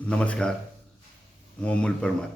નમસ્કાર, હું અમૂલ પરમાર.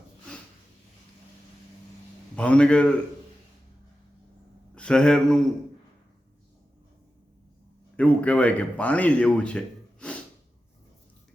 ભાવનગર શહેરનું એવું કહેવાય કે પાણી જ એવું છે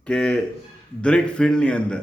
કે દરેક ફિલ્ડની અંદર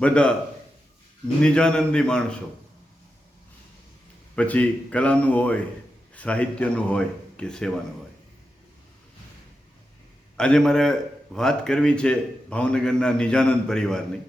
બધા નિજાનંદી માણસો, પછી કલાનું હોય, સાહિત્યનું હોય કે સેવાનું હોય. આજે મારે વાત કરવી છે ભાવનગરના નિજાનંદ પરિવારની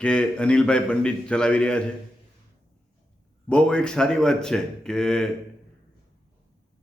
કે અનિલભાઈ પંડિત ચલાવી રહ્યા છે. બહુ એક સારી વાત છે કે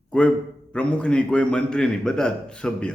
કોઈ પ્રમુખની, કોઈ મંત્રીની, બધા સભ્ય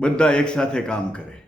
બધા એકસાથે કામ કરે.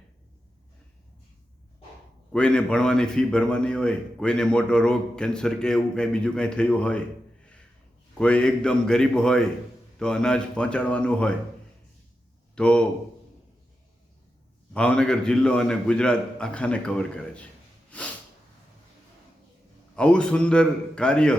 કોઈને ભણવાની ફી ભરવાની હોય, કોઈને મોટો રોગ, કેન્સર કે એવું કંઈ બીજું કંઈ થયું હોય કોઈ એકદમ ગરીબ હોય તો અનાજ પહોંચાડવાનું હોય, તો ભાવનગર જિલ્લો અને ગુજરાત આખાને કવર કરે છે. આવું સુંદર કાર્ય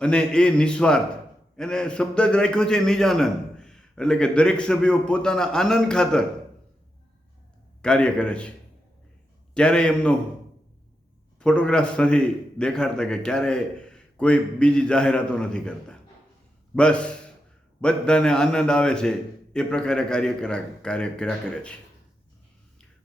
અને એ નિસ્વાર્થ, એને શબ્દ જ રાખ્યો છે નિજાનંદ, એટલે કે દરેક સભ્યો પોતાના આનંદ ખાતર કાર્ય કરે છે. ક્યારેય એમનો ફોટોગ્રાફ નથી દેખાડતા કે ક્યારેય કોઈ બીજી જાહેરાતો નથી કરતા. બસ બધાને આનંદ આવે છે, એ પ્રકારે કાર્ય કરા, કાર્ય કર્યા કરે છે.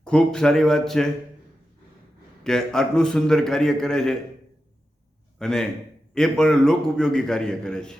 ખૂબ સારી વાત છે કે આટલું સુંદર કાર્ય કરે છે અને એ પણ લોક ઉપયોગી કાર્ય કરે છે.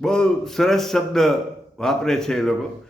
બહુ સરસ શબ્દ વાપરે છે એ લોકો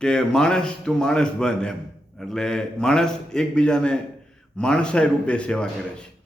કે માણસ તું માણસ બન એમ. એટલે માણસ એકબીજાને માણસાઈ રૂપે સેવા કરે છે.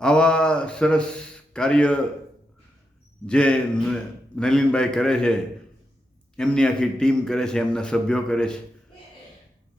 આવા સરસ કાર્ય જે નલિનભાઈ કરે છે, એમની આખી ટીમ કરે છે, એમના સભ્યો કરે છે.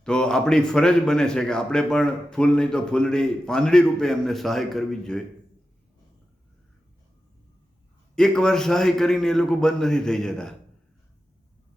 તો આપણી ફરજ બને છે કે આપણે પણ ફૂલ નહીં તો ફૂલડી, પાંદડી રૂપે એમને સહાય કરવી જ જોઈએ. એકવાર સહાય કરીને એ લોકો બંધ નથી થઈ જતા.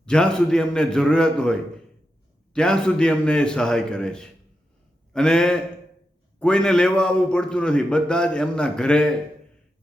જ્યાં સુધી એમને જરૂરિયાત હોય, ત્યાં સુધી એમને એ સહાય કરે છે. અને કોઈને લેવા આવવું પડતું નથી. બધા જ એમના ઘરે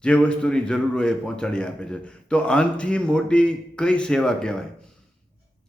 જે વસ્તુની જરૂર હોય એ પહોંચાડી આપે છે. તો આનથી મોટી કઈ સેવા કહેવાય?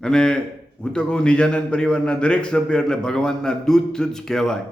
અને હું તો કહું નિજાનંદ પરિવારના દરેક સભ્ય એટલે ભગવાનના દૂત જ કહેવાય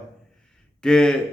કે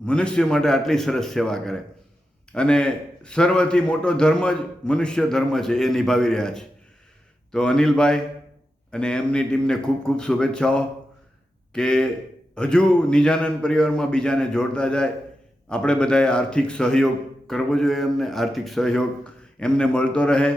મનુષ્ય માટે આટલી સરસ સેવા કરે. અને સર્વથી મોટો ધર્મ જ મનુષ્ય ધર્મ છે, એ નિભાવી રહ્યા છે. તો અનિલભાઈ અને એમની ટીમને ખૂબ ખૂબ શુભેચ્છાઓ કે હજુ નિજાનંદ પરિવારમાં બીજાને જોડતા જાય. આપણે બધાએ આર્થિક સહયોગ કરવો જોઈએ એમને, આર્થિક સહયોગ એમને મળતો રહે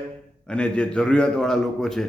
અને જે જરૂરિયાતવાળા લોકો છે,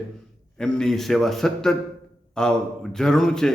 એમની સેવા સતત આ ઝરણું છે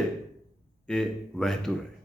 એ વહેતું રહે.